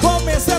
Comecei a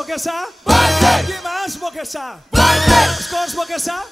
Cores boqueçar? Que mais boqueçar? Mais cores boqueçar?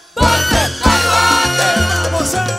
Vamos a. No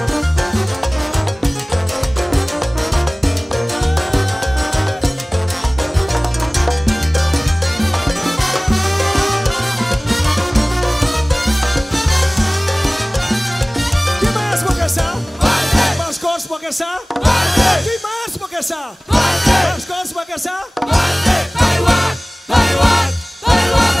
para caçar? Bate! Demais para caçar? Bate! As costas para caçar? Bate! Vai lá! Vai lá! Vai lá!